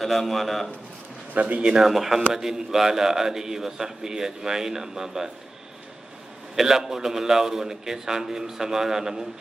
والسلام على நபியினா முஹம்மதின் வாலா அலிஹி வசஹ்பிஹி அஜ்மாயின் அம்மா பாத் எல்லா புகழும் அல்லா ஒருவனுக்கே சாந்தியும் சமாதானமும்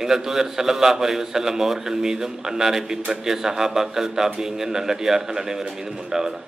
எங்கள் தூதர் ஸல்லல்லாஹு அலைஹி வஸல்லம் அவர்கள் மீதும் அன்னாரை பின்பற்றிய சஹாபாக்கள் தாபியங்கள் நல்லடியார்கள் அனைவரும் மீதும் உண்டாவதா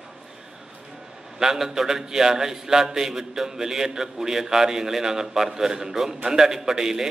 நாங்கள் தொடர்ச்சியாக இஸ்லாத்தை விட்டும் வெளியேற்றக்கூடிய காரியங்களை நாங்கள் பார்த்து வருகின்றோம் அந்த அடிப்படையிலே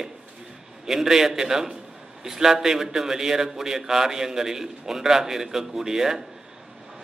இன்றைய தினம் இஸ்லாத்தை விட்டு வெளியேறக்கூடிய காரியங்களில் ஒன்றாக இருக்கக்கூடிய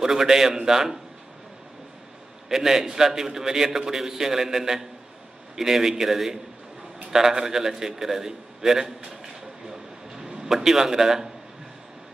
ஒரு விடயம்தான். என்ன இஸ்லாத்தை விட்டு வெளியேற்றக்கூடிய விஷயங்கள் என்னென்ன? இணை வைக்கிறது தரகர்களை சேர்க்கிறது வேற? வட்டி வாங்குறதா?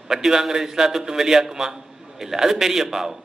வட்டி வாங்குறது இஸ்லாத்து விட்டு வெளியாக்குமா? இல்லை அது பெரிய பாவம்.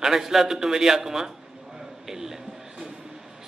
ஆனா இஸ்லாத்தை விட்டு வெளியாக்குமா? இல்லை.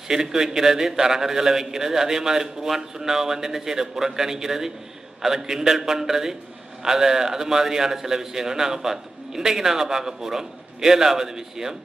செருக்கு வைக்கிறது தரகர்களை வைக்கிறது அதே மாதிரி குருவான் சுண்ணாவை வந்து என்ன செய்யற புறக்கணிக்கிறது அதை கிண்டல் பண்றது அதை அது மாதிரியான சில விஷயங்கள் நாங்கள் பார்த்தோம். இன்றைக்கு நாங்கள் பார்க்க போகிறோம் ஏழாவது விஷயம்.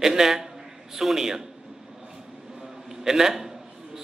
என்ன? சூனியம். என்ன?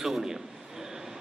சூனியம்.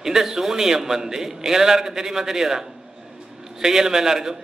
இந்த சூனியம் வந்து எங்கள் எல்லாருக்கும் தெரியுமா தெரியாதா? செய்யலுமா எல்லாருக்கும்?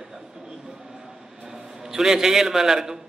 சூனியம் செய்யலுமா எல்லாருக்கும்?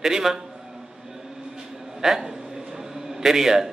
தெரியுமா? தெரியாது.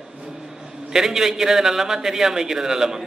தெரிஞ்சு வைக்கிறது நல்லமா தெரியாம வைக்கிறது நல்லமா?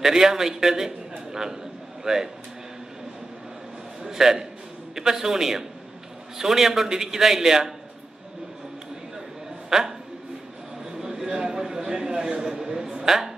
தெரியாம வைக்கிறது நல்ல ரைட் சரி. இப்ப சூனியம். சூனியம் ஒன்று இருக்குதா இல்லையா? ஆ? ஆ?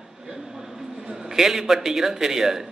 கேள்விப்பட்டிக்கிறோம் தெரியாது.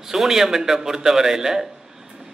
சூனியம் என்ற பொறுத்தவரையில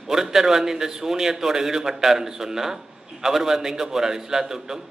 ஒருத்தர் வந்து இந்த சூனியத்தோட ஈடுபட்டாருன்னு சொன்னா அவர் வந்து எங்க போறார்? இஸ்லாத்தை விட்டும்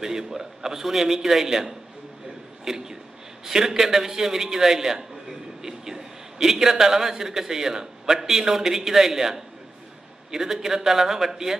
வெளியே போறார். அப்ப சூனியம் இருக்குதா இல்லையா? இருக்குது. சிறுக்கு என்ற விஷயம் இருக்குதா இல்லையா? இருக்குது. இருக்கிறதால தான் சிறுக்க செய்யலாம். வட்டி ஒன்று இருக்குதா இல்லையா? இருக்கிறதால தான் வட்டியை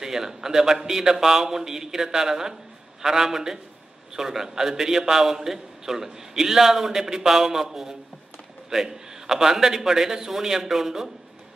செய்யலாம். அந்த வட்டியின் பாவம் ஒன்று இருக்கிறதால தான் ஹராம் என்று சொல்றாங்க. அது பெரிய பாவம்னு சொல்றாங்க. இல்லாத ஒன்று எப்படி பாவமா போகும்? ரைட் அப்ப அந்த அடிப்படையில சூனியம்ன்ற ஒன்றும்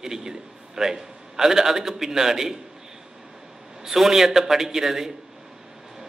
இருக்குது. ரைட் அதுல அதுக்கு பின்னாடி சூனியத்தை படிக்கிறது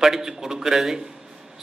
படிச்சு கொடுக்கறது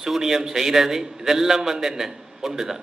சூனியம் செய்யறது இதெல்லாம் வந்து என்ன? ஒன்றுதான்.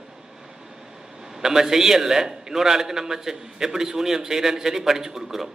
நம்ம செய்யல இன்னொரு ஆளுக்கு நம்ம செ- எப்படி சூனியம் செய்யறேன்னு சொல்லி படிச்சு கொடுக்குறோம்.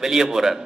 வெளியே போறாரு.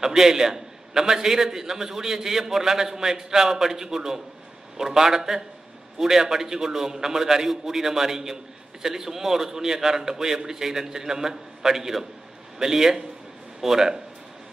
அப்படியா இல்லையா? நம்ம செய்யறது நம்ம சூனியம் செய்ய போறலாம்னா சும்மா எக்ஸ்ட்ராவா படிச்சு கொள்ளுவோம். ஒரு பாடத்தை கூடையா படிச்சு கொள்ளுவோம். நம்மளுக்கு அறிவு கூடின மாதிரி சொல்லி சும்மா ஒரு சூனியக்காரன்ட்ட போய் எப்படி செய்யறேன்னு சொல்லி நம்ம படிக்கிறோம். வெளியே போறார்.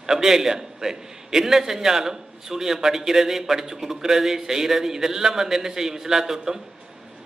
அப்படியா இல்லையா? ரைட் என்ன செஞ்சாலும் சூனியம் படிக்கிறது படிச்சு கொடுக்கறது செய்யறது இதெல்லாம் வந்து என்ன செய்யும்? இஸ்லாத்தை விட்டும்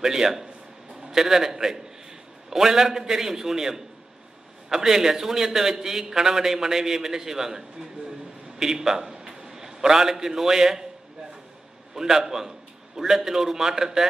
வெளியாகும். சரிதானே? ரைட் உங்களை எல்லாருக்கும் தெரியும் சூனியம். அப்படியே இல்லையா? சூனியத்தை வச்சு கணவனை மனைவியும் என்ன செய்வாங்க? பிரிப்பாங்க. ஒரு ஆளுக்கு நோயை உண்டாக்குவாங்க. உள்ளத்தில் ஒரு மாற்றத்தை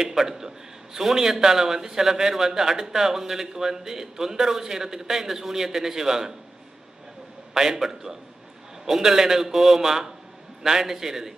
ஏற்படுத்தும் சூனியத்தால வந்து சில பேர் வந்து அடுத்த அவங்களுக்கு வந்து தொந்தரவு செய்யறதுக்கு தான் இந்த சூனியத்தை என்ன செய்வாங்க? பயன்படுத்துவாங்க. உங்களில் எனக்கு கோபமா நான் என்ன செய்யறது?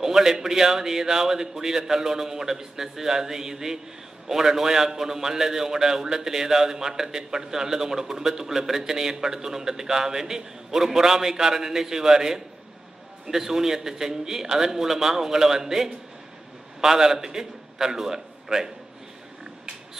உங்களை எப்படியாவது ஏதாவது குழியில தள்ளணும் உங்களோட பிஸ்னஸ் அது இது உங்களோட நோயாக்கணும் அல்லது உங்களோட உள்ளத்தில் ஏதாவது மாற்றத்தை ஏற்படுத்தும் அல்லது உங்களோட குடும்பத்துக்குள்ள பிரச்சனை ஏற்படுத்தணுன்றதுக்காக வேண்டி ஒரு பொறாமைக்காரன் என்ன செய்வாரு? இந்த சூனியத்தை செஞ்சு அதன் மூலமாக உங்களை வந்து பாதாளத்துக்கு தள்ளுவார். ரைட்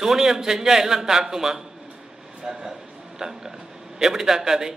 சூனியம் செஞ்சா எல்லாம் தாக்குமா? தாக்காது. எப்படி தாக்காது?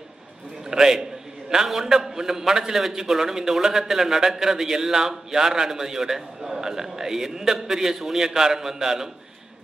ரைட் நாங்க உண்ட மனசுல வச்சுக்கொள்ளணும். இந்த உலகத்துல நடக்கிறது எல்லாம் யார் அனுமதியோட? அல்ல. எந்த பெரிய சூனியக்காரன் வந்தாலும்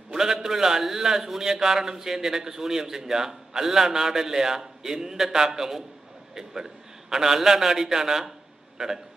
உலகத்தில் உள்ள எல்லா சூனியக்காரனும் சேர்ந்து எனக்கு சூனியம் செஞ்சா அல்லாஹ் நாடல்லையா எந்த தாக்கமும் ஏற்படுது. ஆனா அல்லாஹ் நாடிட்டானா? நடக்கும்.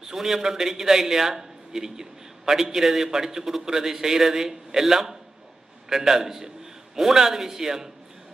சூனியம் ஒன்று இருக்குதா இல்லையா? இருக்குது. படிக்கிறது படிச்சு கொடுக்கறது செய்யறது எல்லாம் ரெண்டாவது விஷயம். மூணாவது விஷயம்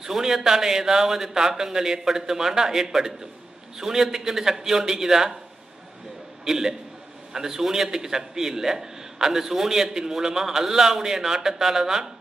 சூனியத்தால ஏதாவது தாக்கங்கள் ஏற்படுத்துமாண்டா? ஏற்படுத்தும். சூனியத்துக்குன்னு சக்தி ஒண்டிக்குதா? இல்ல. அந்த சூனியத்துக்கு சக்தி இல்ல. அந்த சூனியத்தின் மூலமா அல்லாஹ்வுடைய நாட்டத்தால தான்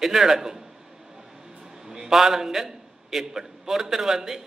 என்ன நடக்கும்? பாதகங்கள் ஏற்படும். ஒருத்தர் வந்து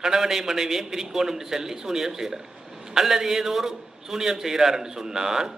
கணவனை மனைவியை பிரிக்கணும்னு சொல்லி சூனியம் செய்கிறார். அல்லது ஏதோ ஒரு சூனியம் செய்கிறார் என்று சொன்னால்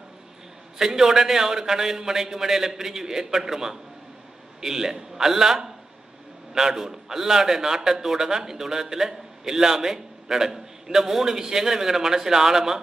செஞ்ச உடனே அவர் கணவன் மனைக்கும் இடையில பிரிஞ்சு ஏற்பட்டுருமா? இல்ல. அல்லாஹ் நாடோடும் அல்லாட நாட்டத்தோட தான் இந்த உலகத்துல எல்லாமே நடக்கும். இந்த மூணு விஷயங்கள் இவங்களோட மனசுல ஆழமா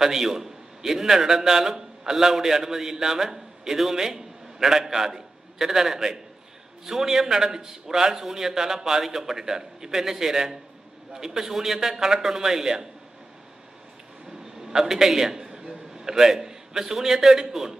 பதியணும் என்ன நடந்தாலும் அல்லாவுடைய அனுமதி இல்லாம எதுவுமே நடக்காது. சரிதானே? ரைட் சூனியம் நடந்துச்சு. ஒரு ஆள் சூனியத்தால பாதிக்கப்பட்டுட்டார். இப்ப என்ன செய்யற இப்ப சூனியத்தை கலட்டணுமா இல்லையா? அப்படியா இல்லையா? ரைட் இப்ப சூனியத்தை எடுக்கணும்.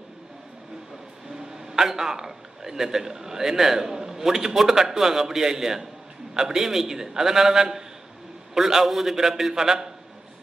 அல்- என்ன? முடிச்சு போட்டு கட்டுவாங்க அப்படியா இல்லையா? அப்படியே மீக்குது அதனாலதான் குல் அவுது பிரபில் ஃபலக்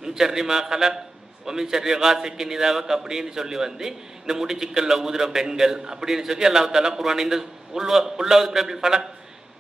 மின் சர்ரிமா கலக் ஒமின் சர்ரி காசிக்கு நிதாவக் அப்படின்னு சொல்லி வந்து இந்த முடிச்சுக்கல்ல ஊதுற பெண்கள் அப்படின்னு சொல்லி அல்லாஹ் தாலா குர்ஆன் இந்த புல்லாவது பிரபில் ஃபலக்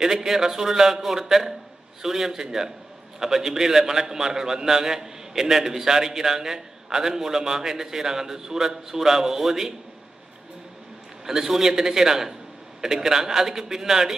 எதுக்கு? ரசூலுல்லாவுக்கு ஒருத்தர் சூரியம் செஞ்சார். அப்போ ஜிப்ரில் மலக்குமார்கள் வந்தாங்க என்னன்னு விசாரிக்கிறாங்க. அதன் மூலமாக என்ன செய்கிறாங்க அந்த சூரத் சூறாவை ஓதி அந்த சூனியத்தை என்ன செய்கிறாங்க எடுக்கிறாங்க. அதுக்கு பின்னாடி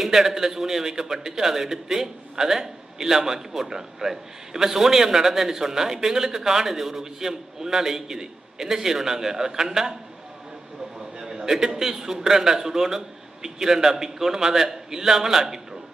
எந்த இடத்துல சூனியம் வைக்கப்பட்டுச்சு அதை எடுத்து அதை இல்லாமாக்கி போட்டுறாங்க. ரைட் இப்ப சூனியம் நடந்தேன்னு சொன்னா இப்ப எங்களுக்கு காணுது ஒரு விஷயம் முன்னால ஈக்குது என்ன செய்யணும் நாங்க? அதை கண்டா? எடுத்து சுடுறண்டா சுடணும் பிக்கிறண்டா பிக்கணும் அதை இல்லாமல் ஆக்கிட்டுரும்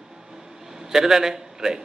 சரிதானே? ரைட்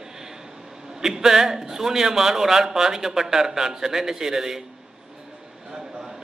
இப்ப சூனியமால் ஒரு ஆள் பாதிக்கப்பட்டாருன்னு சொன்னா என்ன செய்யறது?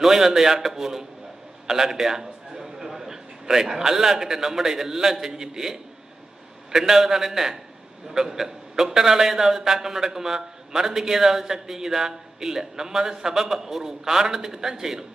நோய் வந்த யார்கிட்ட போகணும்? அல்லாக்கிட்டையா ரைட் அல்லாஹ் கிட்ட நம்மட இதெல்லாம் செஞ்சுட்டு ரெண்டாவது தான் என்ன? டாக்டர் டாக்டரால ஏதாவது தாக்கம் நடக்குமா? மருந்துக்கு ஏதாவது சக்தி இல்ல. நம்ம அதை சபப ஒரு காரணத்துக்கு தான் செய்யணும்.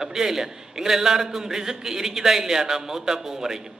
அப்படியா இல்லையா? எங்களை எல்லாருக்கும் ரிசுக்கு இருக்குதா இல்லையா? நான் மௌத்தா போகும் வரைக்கும்.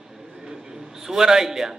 சுவரா இல்லையா?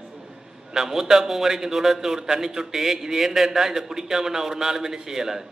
நான் மூத்தா போகும் வரைக்கும் இந்த உலகத்துல ஒரு தண்ணி சொட்டு இது ஏண்டா? இதை குடிக்காம நான் ஒரு நாளும் என்ன செய்யலாது?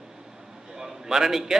மரணிக்க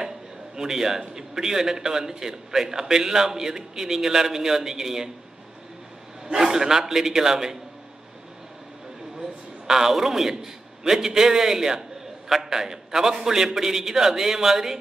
முடியாது. இப்படியும் என்கிட்ட வந்து சேரும். ரைட் அப்ப எல்லாம் எதுக்கு நீங்க எல்லாரும் இங்க வந்திருக்கிறீங்க? வீட்டுல நாட்டுல இருக்கலாமே. ஆ ஒரு முயற்சி. முயற்சி தேவையா இல்லையா? கட்டாயம். தவக்குள் எப்படி இருக்குதோ அதே மாதிரி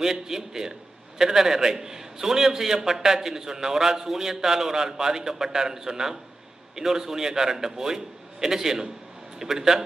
முயற்சியும் தேவை. சரிதானே? ரைட் சூனியம் செய்யப்பட்டாச்சுன்னு சொன்னா ஒரு ஆள் சூனியத்தால் ஒரு ஆள் பாதிக்கப்பட்டாருன்னு சொன்னா இன்னொரு சூனியக்காரன்ட்ட போய் என்ன செய்யணும்? இப்படித்தான்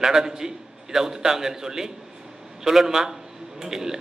நடந்துச்சு. இதை அவுத்துட்டாங்கன்னு சொல்லி சொல்லணுமா? இல்லை.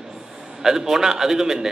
அது போனா அதுக்கும் என்ன?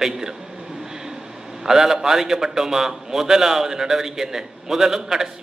கைத்திரும் அதால பாதிக்கப்பட்டோமா? முதலாவது நடவடிக்கை என்ன? முதலும் கடைசி.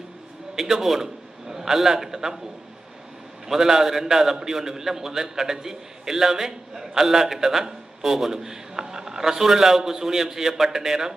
எங்க போகணும்? அல்லாஹ் கிட்ட தான் போகும் முதலாவது ரெண்டாவது அப்படி ஒண்ணும் இல்லை. முதல் கடைசி எல்லாமே அல்லாஹ் கிட்ட தான் போகணும். ரசூலுல்லாவுக்கு சூனியம் செய்யப்பட்ட நேரம்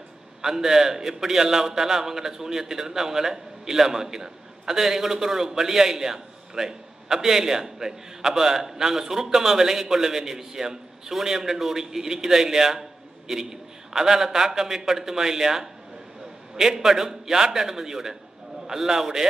அந்த எப்படி அல்லாஹால அவங்கள சூனியத்திலிருந்து அவங்கள இல்லாமாக்கினான் அது எங்களுக்கு ஒரு வழியா இல்லையா? ரைட் அப்படியா இல்லையா? ரைட் அப்ப நாங்க சுருக்கமா விளங்கி கொள்ள வேண்டிய விஷயம் சூனியம் ரெண்டு ஒரு இருக்குதா இல்லையா? இருக்குது அதால தாக்கம் ஏற்படுத்துமா இல்லையா? ஏற்படும். யார்ட அனுமதியோட? அல்லாவுடைய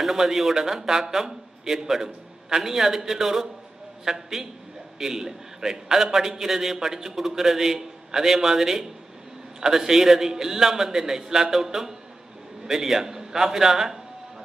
அனுமதியோட தான் தாக்கம் ஏற்படும். தனியாக அதுக்குன்ற ஒரு சக்தி இல்லை. ரைட் அதை படிக்கிறது படிச்சு கொடுக்கறது அதே மாதிரி அதை செய்யறது எல்லாம் வந்து என்ன? இஸ்லாத்தை விட்டும் வெளியாக்கும். காபிராக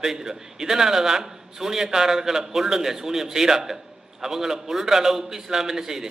இதனால இதனாலதான் சூனியக்காரர்களை கொல்லுங்க சூனியம் செய்கிறாக்க அவங்கள கொல்ற அளவுக்கு இஸ்லாம் என்ன செய்யுது?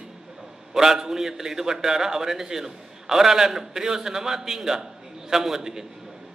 ஒரு ஆள் சூனியத்தில் ஈடுபட்டாரா? அவர் என்ன செய்யணும்? அவரால் பிரயோசனமா? தீங்கா? சமூகத்துக்கு.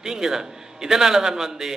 தீங்கு தான் இதனால தான் வந்து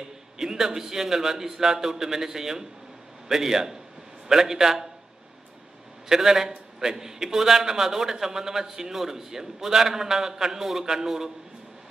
இந்த விஷயங்கள் வந்து இஸ்லாத்தை விட்டு என்ன செய்யும்? வெளியா. விளக்கிட்டா? சரிதானே? ரைட் இப்போ உதாரணம் அதோட சம்பந்தமா சின்ன ஒரு விஷயம். இப்போ உதாரணம் நாங்கள் கண்ணூறு கண்ணூறு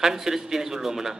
கண் சிருஷ்டின்னு சொல்லுவோம்னா.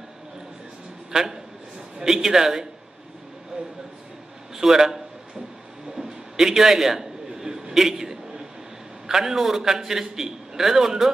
கண்? இருக்குதா அது. சுவரா? இருக்குதா இல்லையா? இருக்குது. கண்ணூறு கண் சிருஷ்டின்றது ஒன்று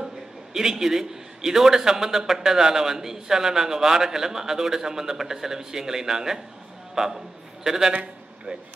இருக்குது. இதோட சம்பந்தப்பட்டதால வந்து இன்ஷால்லா நாங்கள் வாரக்கிழமை அதோட சம்பந்தப்பட்ட சில விஷயங்களை நாங்கள் பார்ப்போம். சரிதானே?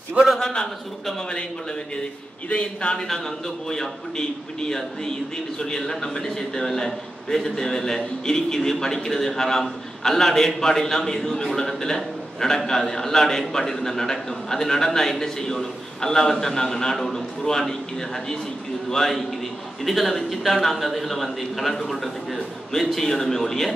இவ்வளவுதான் நாங்க சுருக்கமா விலையும் கொள்ள வேண்டியது. இதையும் தாண்டி நாங்க அங்க போய் அப்படி இப்படி அது இதுன்னு சொல்லி எல்லாம் நம்ம என்ன செய்ய தேவையில்ல? பேச தேவையில்லை. இருக்குது படிக்கிறது ஹராம். அல்லாட ஏற்பாடு இல்லாம எதுவுமே உலகத்துல நடக்காது. அல்லாட ஏற்பாடு இருந்தால் நடக்கும். அது நடந்தா என்ன செய்யணும்? அல்லாவைத்தான் நாங்க நாடணும் குர்ஆன் இருக்குது ஹதீஸ் இருக்குது துவா இருக்குது இதுகளை வச்சுதான் நாங்க அதுகளை வந்து கலந்து கொள்றதுக்கு முயற்சி செய்யணுமே ஒழிய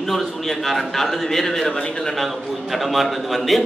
இன்னொரு சூனியக்காரன்ட்ட அல்லது வேற வேற வழிகள்ல நாங்க போய் தடமாறுறது வந்து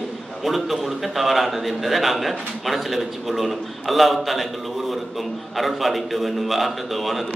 முழுக்க முழுக்க தவறானது என்றதை நாங்க மனசுல வச்சு கொள்ளணும் அல்லாஹ் எங்கள் ஒவ்வொருவருக்கும் அருள்பாலிக்க வேண்டும். ஆகிறது